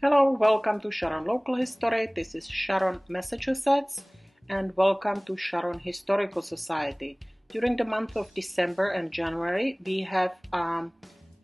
Hello, welcome to Sharon Local History. This is Sharon, Massachusetts, and welcome to Sharon Historical Society. During the month of December and January, we have um,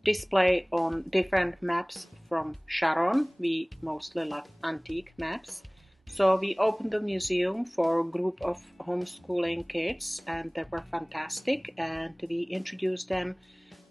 display on different maps from Sharon. We mostly love antique maps. So we opened the museum for a group of homeschooling kids, and they were fantastic. And we introduced them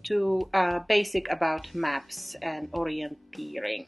to uh, basic about maps and orienteering.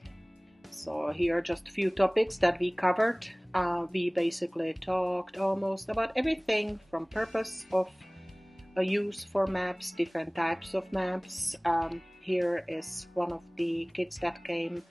So here are just a few topics that we covered. Uh, we basically talked almost about everything from purpose of a use for maps, different types of maps. Um, here is one of the kids that came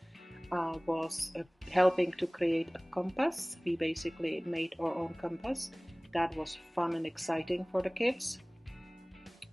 uh, was uh, helping to create a compass. We basically made our own compass. That was fun and exciting for the kids.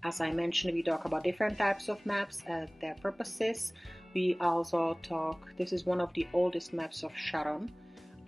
As I mentioned, we talk about different types of maps and their purposes. We also talk, this is one of the oldest maps of Sharon.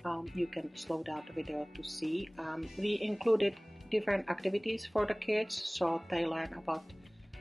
Um, you can slow down the video to see. Um, we included different activities for the kids so they learn about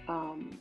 um,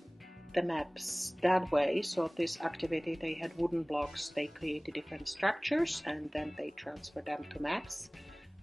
the maps that way. So this activity, they had wooden blocks, they created different structures and then they transfer them to maps.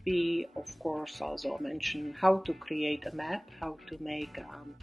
We, of course, also mention how to create a map, how to make um,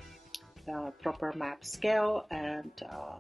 a proper map scale and uh,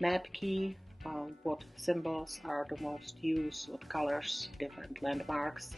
map key, uh, what symbols are the most used, what colors, different landmarks.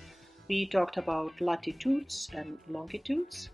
We talked about latitudes and longitudes.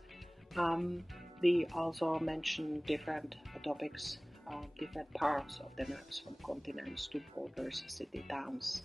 Um, we also mentioned different topics, uh, different parts of the maps from continents to borders, city, towns.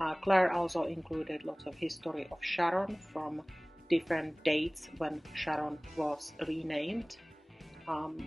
Uh, Claire also included lots of history of Sharon from different dates when Sharon was renamed um,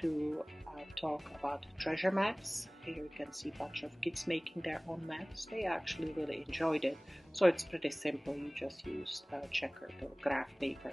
to uh, talk about treasure maps. Here you can see a bunch of kids making their own maps. They actually really enjoyed it. So it's pretty simple. You just use a checkered or graph paper.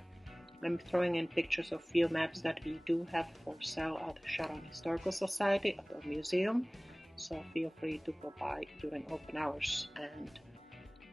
I'm throwing in pictures of few maps that we do have for sale at the Sharon Historical Society at our museum. So feel free to go by during open hours and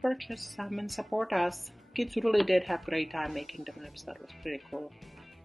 purchase some and support us. Kids really did have great time making the maps. That was pretty cool.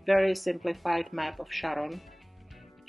Very simplified map of Sharon.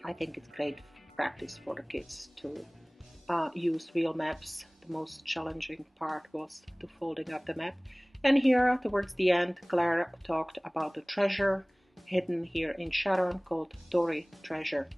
I think it's great practice for the kids to uh, use real maps. The most challenging part was the folding up the map and here, towards the end, Claire talked about the treasure hidden here in Sharon called Dory Treasure,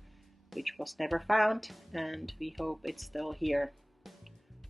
which was never found, and we hope it's still here.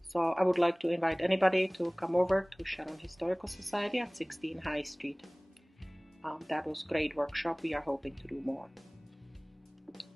So I would like to invite anybody to come over to Sharon Historical Society at 16 High Street. Um, that was great workshop. We are hoping to do more.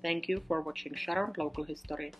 Thank you for watching Sharon Local History.